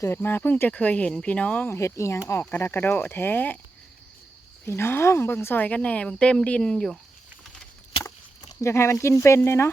เกิดมาเพิ่งจะเคยเห็นพี่น้องเห็ดเอียงออกกระดกระโดแท้ พี่น้องเบิ่งซอยกันแน่เบิ่งเต็มดินอยู่ อยากให้มันกินเป็นเลยเนาะ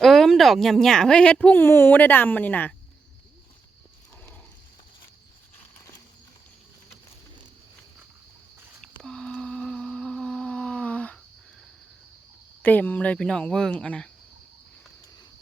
เออมดอกหย่ำหยาเฮ้ยเฮ็ดพุ่งมูได้ดำมันนี่นะเต็มเลยพี่น้องเบิ่งอะนะ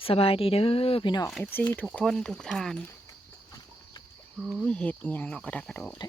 สบายดีเด้อพี่น้องเอฟซีทุกคนทุกทาน อุ้ยเห็ดอหย่างเนาะกระดากกระโดดแท้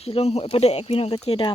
ชิลงหวยประแดกพี่น้องกระเจด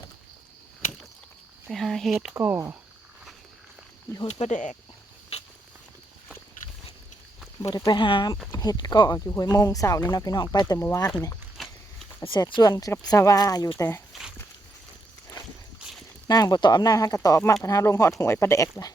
ำไปหาเห็ดก่อมีหวยประแดกบ่ได้ไปหาเห็ดก่ออยู่หวยโมงเสาร์นี่เนาะพี่น้องไปแต่เมื่อวานนี่เสร็จส่วนกับสวาอยู่แต่นางบ่ตอบนางฮักกระตอบมาปัญหาลงหอดหวยประแดกละ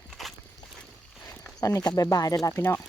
ตอนนี้กลับบ่ายๆได้ละพี่น้อง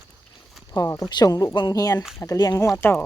พอกับส่งลูกบังเฮียนแล้วก็เลี้ยงงัวต่อ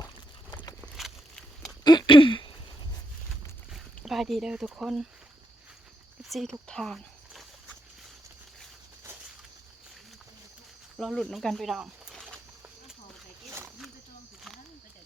บายดีเด้อทุกคนซีทุกทางรอหลุดน้ำกันพี่น้อง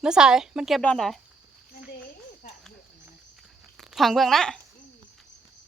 เนื้อสายมันเก็บดอนไหนผังเบื้องนะ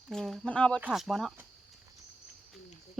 เออมันเอาบดขากบ่เนาะ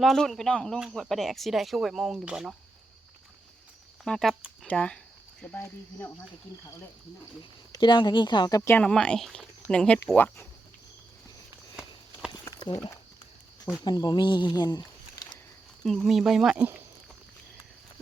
รอรุ่นพี่น้องลงหัวประแดกสีได้คือหวยโมงอยู่บ่เนาะ มากับจ้าสบายดีพี่น้องฮะจะกินข้าวเลยพี่น้องเลยกินดาวกับกินข้าวกับแกงหน่อไม้หนึ่งเฮ็ดปวกโอ้โอ้ยมันบ่มีเห็นมันบ่มีใบไม้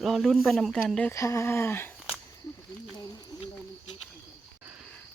รอรุ่นไปนำกันเด้อค่ะ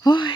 โอ้ย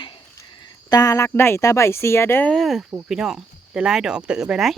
ตาลักได้ตาใบเสียเด้อผู้พี่น้องจะไล่ดอกเต๋อไปได้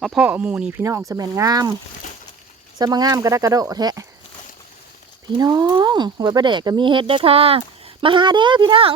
มาพ่อหมูนี่พี่น้องสะแมนงามสะมางามกระดกกระโดดแท้ พี่น้องหัวประเดกก็มีเฮ็ดเด้ค่ะ มาหาเด้อพี่น้อง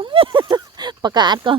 ประกาศก่อน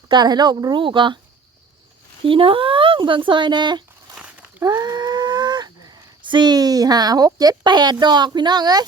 ประกาศให้โลกรู้ก่อนพี่น้องเบิ่งซอยแน่สี่ห้าหกเจ็ดแปดดอกพี่น้องเอ้ย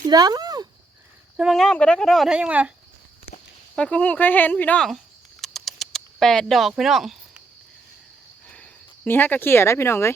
สีดำสะมางามกระดกกระโดดแท้ยังมาปลาคูหูเคยเห็นพี่น้องแปดดอกพี่น้อง นี่ฮะก็เขียได้พี่น้องเอ้ย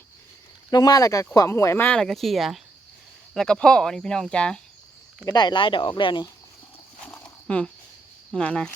ลงมาแล้วก็ขวามหวยมาแล้วก็เขีย แล้วก็พ่อนี่พี่น้องจ้าก็ได้ลายดอกแล้วนี่อืมน่ะนะ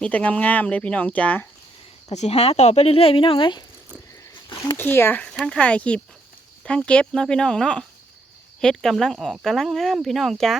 มีแต่งามๆเลยพี่น้องจ้าก็สิหาต่อไปเรื่อยๆพี่น้องเอ้ยทั้งเขี่ยทั้งขายขีบทั้งเก็บเนาะพี่น้องเนาะเฮ็ดกำลังออกกำลังงามพี่น้องจ้า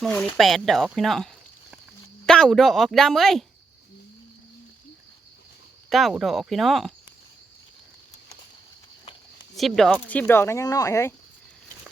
หมูนี่แปดดอกพี่น้องเก้าดอกดำเอ้ยเก้าดอกพี่น้อง สิบดอกสิบดอกนั้นยังน้อยเฮ้ย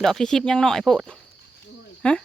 ดอกที่สิบยังน้อยโพดฮะ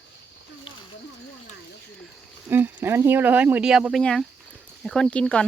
อืมให้มันหิวเลยเฮ้ยมือเดียวบ่เป็นหยังให้คนกินก่อน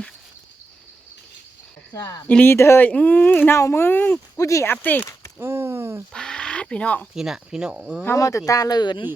สามอีหลีเถยอืมเน่ามึงกูเหยียบสิอืมพาดพี่น้องพี่น่ะพี่น้องอ้ยเอามาแต่ตาเหลินพี่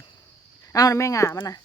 เอานะแม่งามันน่ะ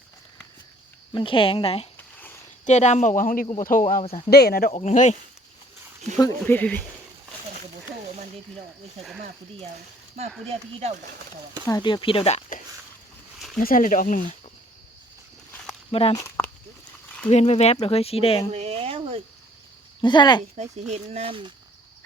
มันแข็งได้เจดามบอกว่าห้องดีกูบ่โทรเอาซะเด่นะดอกหนึงเฮ้ยพึ่งพี่พี่ นเด้พี่น้องเอ้ยใส่ก็มาผู้เดียว มาผู้เดียวพี่เดาดักเขาอะมาเดียวพี่เดาดักไม่ใช่เลยดอกหนึ่งน่ะมาดามเวียนแวบๆเดี๋ยวเคยสีแดงแล้วเฮ้ยไม่ใช่เลยไปสิเห็นน้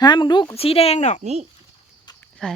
ฮะมึงดูสีแดงดอกำนี่ใช่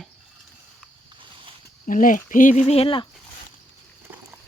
นั่นเลย พี่พี่พี่เห็นแล้ว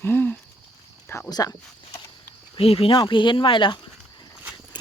อืมเถาสั่งพี่พี่น้องพี่เห็นไว้แล้ว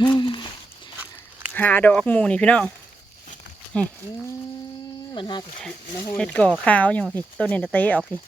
อืมหาดอกหมูนี่พี่น้อง อืมมันหากระสุนนะโหยเห็ดก่อขาวอยู่พี่ต้นนี้จะเตะออกพี่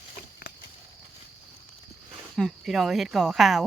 อืมพี่น้องก็เห็ดก่อขาว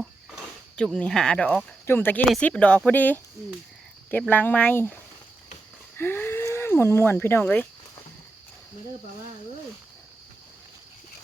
จุ่มนี่หาดอก จุ่มตะกี้นี่สิบดอกพอดี อืมเก็บล้างไม้หมุนมวนๆพี่น้องเอ้ยมาเด้อป่าว่าเอ้ย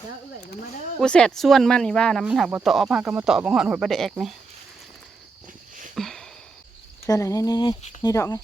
เจ้าเอ้ยก็มาเด้อกูแสดส่วนมันนี่ว่านะมันหักบ่ตอบหักก็มาตอบบางหอนหัวประเดกนี่เจออะไรนี่นี่นี่นี่ดอกไง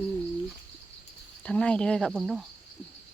อืมทั้งในเด้อครับเบิ่งดู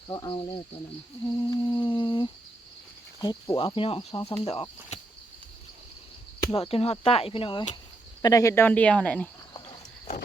เขาเอาแล้วตัวนั้นอืมเฮ็ดปัวพี่น้องสองสามดอกเลาะจนฮอดใต้พี่น้องเอ้ยไปได้เฮ็ดดอนเดียวแหละนี่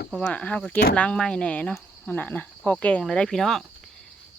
เพราะว่าเฮาก็เก็บล้างไม้แหน่เนาะนั่นน่ะนะพอแกงเลยได้พี่น้อง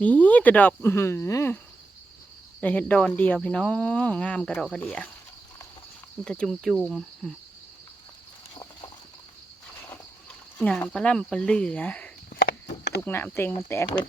มีแต่ดอกอื้อหือได้เฮ็ดดอนเดียวพี่น้องงามกระดอกกระเดียมันจะจุมจุมๆอืมงามปลาล่ำปลาเหลือ ลูกน้ำเต็งมันแตกเบิด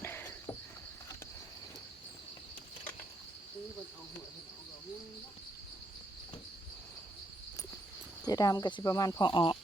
เจดามกับสิประมาณพอออก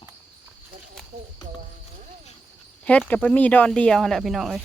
เฮ็ดกับไปมีดอนเดียวแหละพี่น้องเอ้ย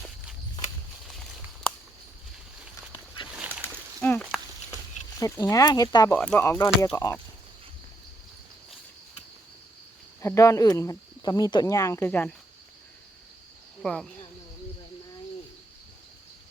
เฮ็ดอีฮะเฮ็ดตาบอดบ่ออกดอนเดียวก็ออกถ้าดอนอื่นมันก็มีต้นยางคือกันความ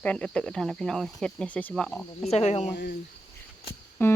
เป็นเออเตอทางนะพี่น้องเอ้ยเฮ็ดนี่สิสิมาออกใส่เฮยของมึงอื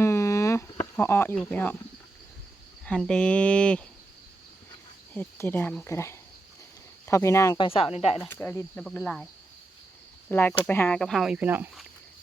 มพออ้ออยู่พี่น้องฮันเดเฮ็ดเจดามก็ได้ถ้าพี่นางไปเสาร์นี่ได้ละก็อลินแล้วบักละลายละลายก็ไปหากับเฮาอีกพี่น้อง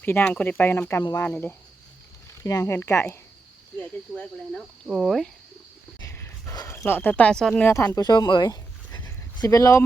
พี่นางคนที่ไปนำกันเมื่อวานนี่เด้พี่นางเฮือนไก่เสือจะสวยกว่าเลยเนาะโอ้ยเลาะแต่ใตายซอดเนื้อทานผู้ชมเอ๋ยสิเป็นลม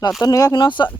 เลาะตัวเนื้อพี่น้องสอด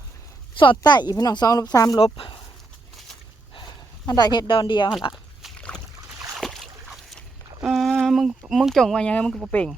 สอดไต่อีกพี่น้องสองลบสามลบอันใดเห็ดดอนเดียวหล่ะอ่ามึงมึงจงไว่ายังไงมึงก็บ่เป่ง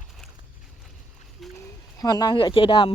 หันหน้าเหือเจดำ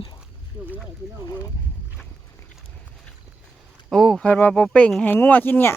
โอ้เพิ่นว่าบ่เป่งให้งัวกินหญ้า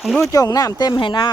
มึงดูจงน้ำเต็มให้หน้า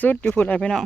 สุดอยู่พุ่นเลยพี่น้อง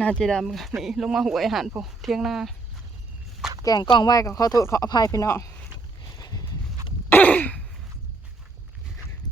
น้าเจดำนี่ลงมาหวยอาหารพวกเที่ยงหน้า แกงกล้องไหว้ก็ขอโทษขออภัยพี่น้อง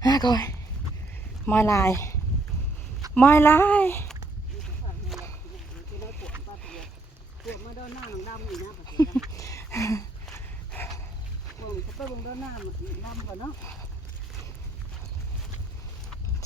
ฮ่าก่อยมอยลายมอยลาย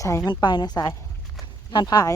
ใส่มันไปนะสายพันผาย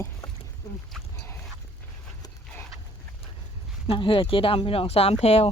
น่าเหือเจดำพี่น้องสามแถว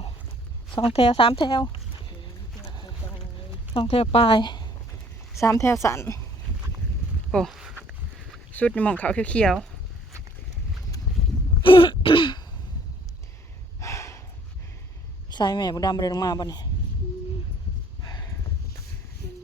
สองแถวสามแถวสองแถวปลายสามแถวสันโอ้สุดมองเขาเขียวๆใส่แม่บุดำไปลงมาบ่เนี่ย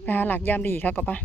ไปหาหลักยามดีครับกับปะ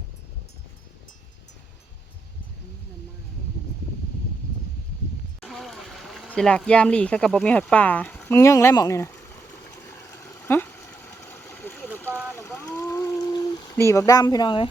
สิหลักยามหลีเขากับบ่มีหอดป่ามึงย่องไรหมองนี่นะที่เราป้าเราบ้าหลีบักดำพี่น้องเอ้ย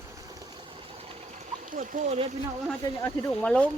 ปวดโพเลยพี่น้องเขาจะเอาที่ดุงมาลง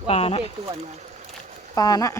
ตัวนะปลานะ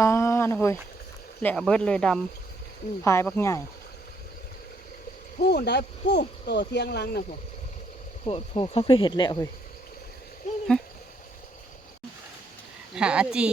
ปลานะเฮ้ยแหละเบิดเลยดำพายบักใหญ่ผู้ได้ผู้โตเทียงลังนะพว กโหโหเขาเคยเห็ดแล้วเฮ้ยฮะหาจี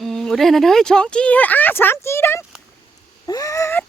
อืมบ่ได้นะเด้ยช่องจีเฮ้ยอ้าสามจีดำอ้าด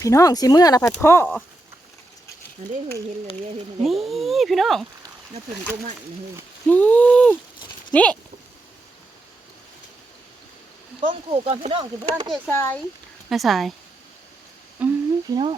พี่น้องสิเมื่อละผัดพ่ออันนี้เคยเห็นเลยเห็นนี่พี่น้องแล้วผมก็ไม่เลยนี่นี่ป้องขู่ก่อนพี่น้องที่บ้านเจ๊ชายแม่สายอืมพี่น้อง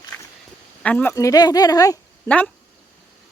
อันมะนี่เด้เด้นะเฮ้ยดำ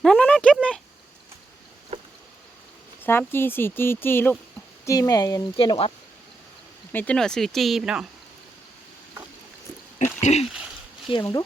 นั่นนั่นนั่นเก็บเนี่ยสามจีสี่จีจีลูกจีแม่ยันเจนวัดแม่เจนวัดสื่อจีพี่น้องเกี่ยมึงดู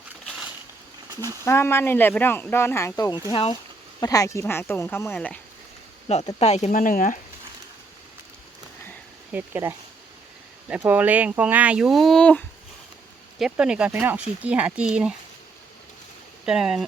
มามานี่แหละพี่น้องดอนหางตรงที่เขามาถ่ายคลิปหางตรงเขาเมื่อแหละเลาะตะไต่ขึ้นมาเหนือเฮ็ดก็ได้แต่พอแรงพอง่ายอยู่เก็บตัวนี้ก่อนพี่น้องสีจีหาจีนี่จนนั้น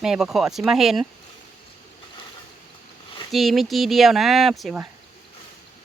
แม่บกขอสิมาเห็น จีมีจีเดียวนะสิวะ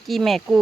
จีแม่กู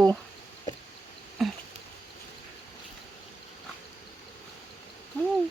อื้อ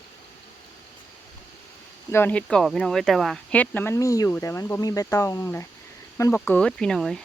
โดนเฮ็ดก่อพี่น้องเว้ยแต่ว่าเฮ็ดนะมันมีอยู่แต่มันบ่มีใบตองเลยมันบ่เกิดพี่น้องเว้ย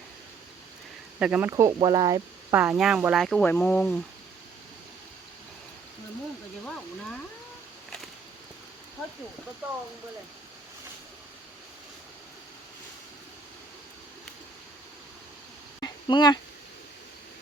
แล้วก็มันโคกบ่ลายป่าย่างบ่ลายก็หวยมงเมื่อมุ่งก็จะว่านะเขาจุกระตองไปเลย มึงอะ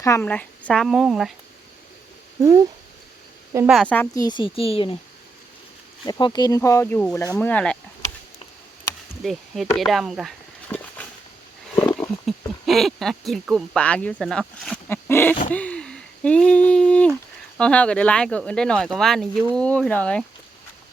คำเลยสามโมงเลยเป็นบ่าสามจีสี่จีอยู่นี่เดี๋ยวพอกินพออยู่แล้วก็เมื่อแหละเด็เฮ็ดเจดำกะกินกลุ่มปากอยู่สะเนาะอีของเฮาก็ได้ร้ายก็ได้หน่อยก็ว่านนี่ยู่พี่น้องเอ้ย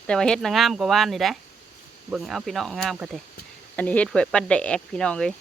แต่ว่าเฮ็ดน่ะงามกว่าว่านนี่ได้เบิ่งเอาพี่น้องงามก็เถอะอันนี้เฮ็ดเผยปลาแดกพี่น้องเอ้ย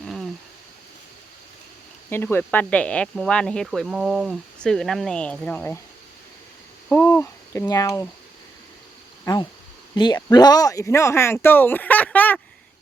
อืม เฮ็ดหวยปลาแดกเมื่อวานนี่เฮ็ดหวยโมงซื้อน้ำแหน่พี่น้องเอ้ยโอ้จนยาเอ้าเรียบร้อยพี่น้องห่างตรง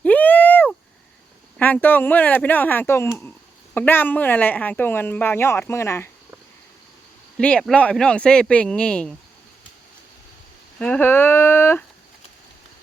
ยิวห่างตรงเมื้อนั่นแหละพี่น้องห่างตรงบักดำมื้อนั่นแหละห่างตรงกันบ่าวยอดเมื้อน่ะเรียบร้อยพี่น้องเซ่เป่งเง่งเฮ้อเฮ้อ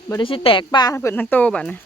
บ่ได้สิแตกปลาทั้งเพิ่นทั้งโตบัดนะ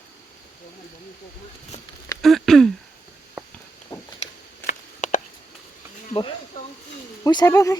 บ่อุ้ยใส่เบิ่งให้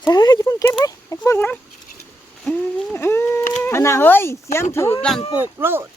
ใส่เฮ้ยอย่าเพิ่งเก็บไว้ให้เบิ่งน้ำอืมอืมขนาดเฮ้ยเสียมถูกดันปลูกโลด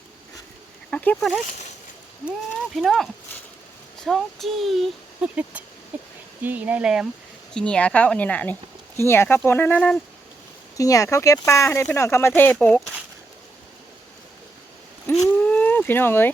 เอาเก็บก่อนนะอืมพี่น้องสองจีจีในแหลมขี้เหนียเขาอันนี้นะนี่ขี้เหนียเขาโปนนั่นนั่นนั่นขี้เหนียเขาเก็บปลาให้พี่น้องเขามาเทโปกอืมพี่น้องเอ้ย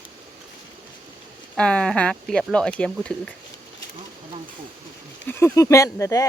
อ่าหักเรียบร้อยเสียมกูถือ เนาะกำลังปลูก แม่นแต่แท้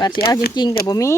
บาดสิเอาจริงๆแต่บ่มี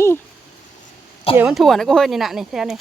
เดี๋ยวมันถ่วนแล้วก็เฮ้ยนี่นะนี่แถวนี่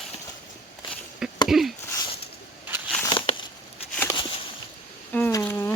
อืม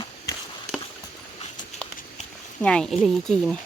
ใหญ่อีหลีจีนี่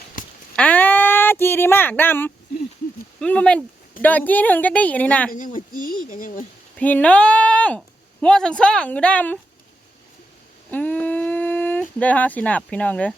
อ่าจีดีมากดำมันบ่แม่นดอกจีหนึ่งจักดีนี่นะกันยังว่าจี้กันยังว่าพี่น้องหัวสังซ่องอยู่ดำ อืมเด้อห้าสินับพี่น้องเด้อ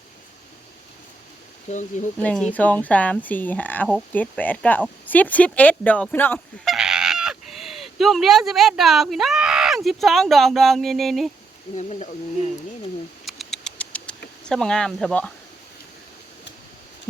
ช่วงที่หกหนึ่งสองสามสี่ห้าหกเจ็ดแปดเก้าสิบสิบเอ็ดดอกพี่น้อง จุ่มเดียวสิบเอ็ดดอกพี่น้องสิบสองดอกดอกนี่นี่นี่เนี่ยมันดอกใหญ่ๆนี่นะฮะสมงามเถอะบ่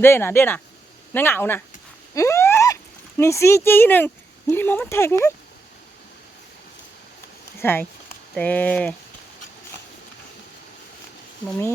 เด้น่ะเด้น่ะนางเหงาน่ะอืมนี่ซีจีหนึ่งนี่นี่มองมันแตกเลยใส่แต่ บ่มี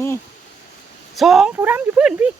สองผู้ดำอยู่พื้นพี่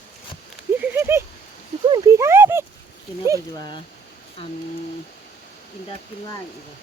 พี่พี่พี่พี่อยู่พื้นพี่แท้พี่กินแล้วก็จะว่าอันกินดับกินว่างอีกว่า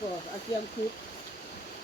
ก็เอาเสียมคุด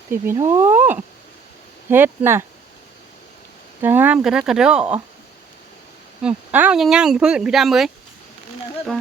พี่พี่น้องเฮ็ดน่ะกระงามกระดะกระโดออืมอ้าวยังยังอยู่พื้นพี่ดำเอ้ยนี่นะเฮ้ยปลา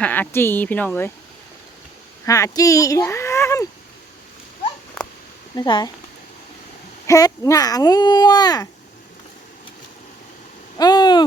หาจีพี่น้องเอ้ยหาจีอีดำนี่ใช่เฮ็ด หงางัวเออ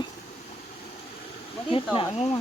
บ่ได้เฮ็ดต่หอนางัว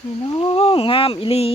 พี่น้องงามอีหลี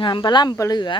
งามปลาล่ำปลาเหลือ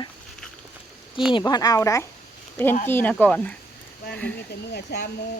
จีนี่บ่ทันเอาได้ไปเห็นจีนะก่อนบ้านนี้มีแต่มื้อชามโมง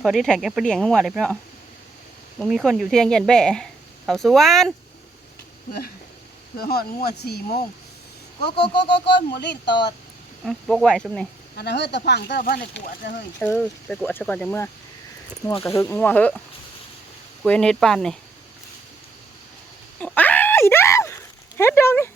พอที่แท็กแกไปเลี้ยงงัวเลยพี่น้องบ่มีคนอยู่เที่ยงเย็นแบะเขาสวนเพื่อฮอดงวด4โมง โกโกโกโกโกหมูลิ้นตอดอื้อปกไว้ซุมนี่อันนั้นเฮ้ยตะพังตะพันในกวดจะเฮ้ยเออไปกวดซะก่อนจังเมื่องัวกะฮึกงัวเหอะเกวนเฮ็ดปานนี่อ้ายดำเฮ็ดดอกนี่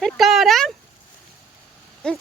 เฮ็ดกอดำอื้อ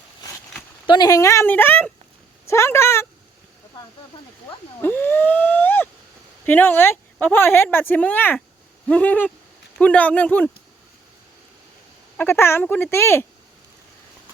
ตัวนี้ให้งามนี่ดำสองดอก ตะพังตะพันในกวดเนี่ยอื้อพี่น้องเอ้ยว่าพ่อเฮ็ดบัดสิมือ พุ่นดอกหนึ่งพุ่นเอากระตายมาคุณนิตี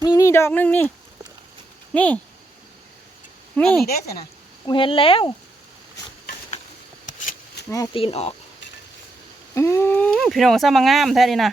นี่นี่ดอกหนึ่งนี่ นี่ นี่นี่เด้สินะกูเห็นแล้วแม่ตีนออก อืมพี่น้องสมางามแท้ดีนะ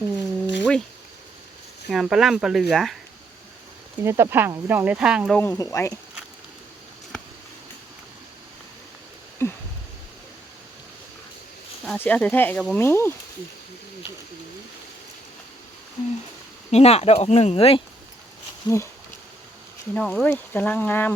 อุ้ยงามปลาล่ำปลาเหลือที่ในตะพังพี่น้องในทางลงหวยอาสิเอาแท้ๆกับบ่มีอืม นี่น่ะดอกหนึ่งเอ้ยนี่พี่น้องเอ้ยกำลังงาม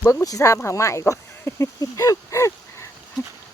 เบิ้งกูสิทราบหางใหม่ก่อน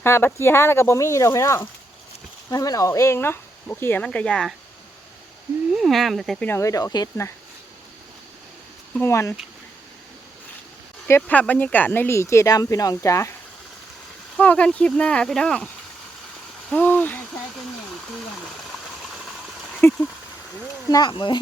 หาบัตรทีห้าแล้วก็บ่มีดอกพี่น้องมันมันออกเองเนาะบ่ขี้มันกระยางามแต่พี่น้องเอ้ยดอกเฮ็ดนะมวนเก็บภาพบรรยากาศในหลีเจดำพี่น้องจ้าพอกันคลิปหน้าพี่น้องโอ้ใช้เป็นใหน้าเหมือน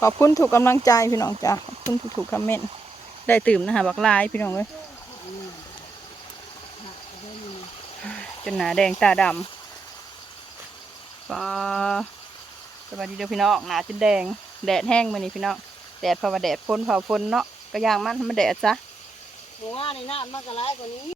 ขอบคุณถูกกำลังใจพี่น้องจ้าขอบคุณถูกถูกคอมเมนต์ได้ตื่มนะคะบักลายพี่น้องเอ้ยจนหนาแดงตาดำก็สวัสดีเด้อพี่น้องหนาจนแดง แดดแห้งมานี่พี่น้องแดดเพราะว่าแดดฝนเผาฝนเนาะก็ยางมันให้มันแดดซะหมูว่าในน้ำมันก็ร้ายกว่านี้